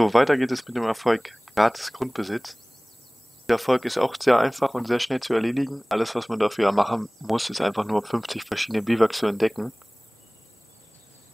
So, weiter geht es mit dem Erfolg gratis Grundbesitz. Der Erfolg ist auch sehr einfach und sehr schnell zu erledigen. Alles, was man dafür machen muss, ist einfach nur 50 verschiedene Biwaks zu entdecken.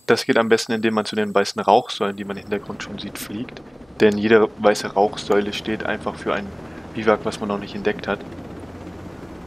Das geht am besten, indem man zu den weißen Rauchsäulen, die man im Hintergrund schon sieht, fliegt. Denn jede weiße Rauchsäule steht einfach für ein Biwak, was man noch nicht entdeckt hat.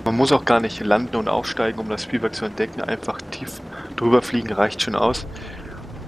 Man muss auch gar nicht landen und aufsteigen, um das Biwak zu entdecken. Einfach tief drüber fliegen reicht schon aus.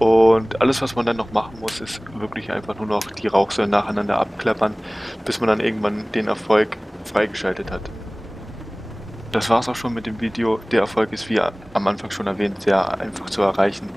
Und alles, was man dann noch machen muss, ist wirklich einfach nur noch die Rauchsäulen nacheinander abklappern, bis man dann irgendwann den Erfolg freigeschaltet hat. Das war's auch schon mit dem Video. Der Erfolg ist, wie am Anfang schon erwähnt, sehr einfach zu erreichen.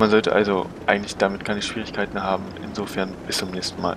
Man sollte also eigentlich damit keine Schwierigkeiten haben. Insofern bis zum nächsten Mal.